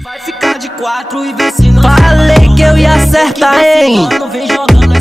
Vai ficar de quatro e vê se não Falei que eu ia acertar, hein? Bundona.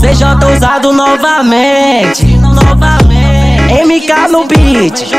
CJ usado novamente. Novamente. MK no beat.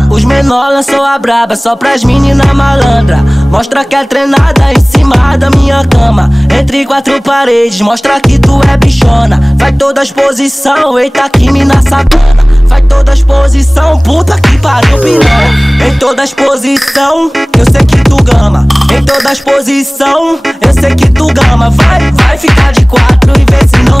Os menor lançou a braba só pras menina malandra. Mostra que é treinada em cima da minha cama. Entre quatro paredes, mostra que tu é bichona. Vai todas posição, eita que mina sacana. Vai todas posição, puta que pariu piranha. Em todas posição, eu sei que tu gama. Em todas posição, eu sei que tu gama. Vai, vai ficar de quatro e vê se não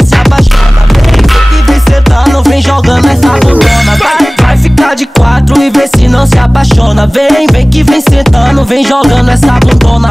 se apaixona. Vem, vem sentando, vem jogando essa bundona. Vai, vai ficar de quatro e vê se não se apaixona. Vem, vem que vem sentando, vem jogando essa bundona.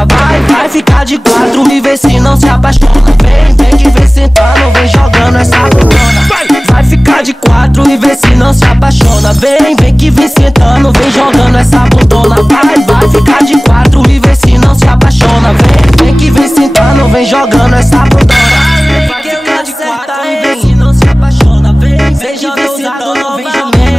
Não se apaixona. Vem, vem que vem sentando, vem jogando essa bundona. Vai, vai ficar de quatro e vê se não se apaixona. Vem, vem que vem sentando, vem jogando essa bundona. Vai. Vai ficar de quatro e vê se não se apaixona. Vem, vem que vem sentando, vem jogando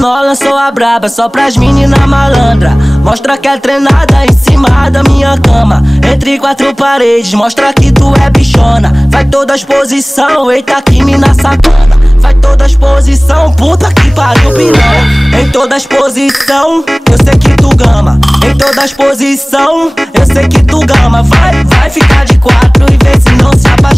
menor lançou a braba só pras menina malandra. Mostra que é treinada em cima da minha cama. Entre quatro paredes, mostra que tu é bichona. Vai todas posição, eita que mina sacana. Vai todas posição, puta que pariu piranha. Em todas posição, eu sei que tu gama. Em todas posição, eu sei que tu gama. Vai, vai ficar de quatro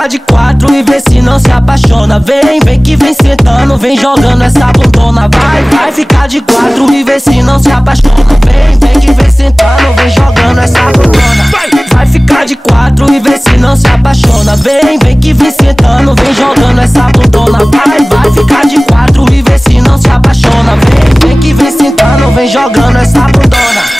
ficar de quatro e vê se não se apaixona. Vem, vem que vem sentando, vem jogando essa bundona. Vai, vai ficar de quatro e vê se não se apaixona. Vem, vem que vem sentando, vem jogando essa bundona. Vai, vai ficar de quatro e vê se não se apaixona. Vem, vem que vem sentando, vem jogando essa bundona. Vai, vai ficar de quatro e vê se não se apaixona. Vem, vem que vem sentando, vem jogando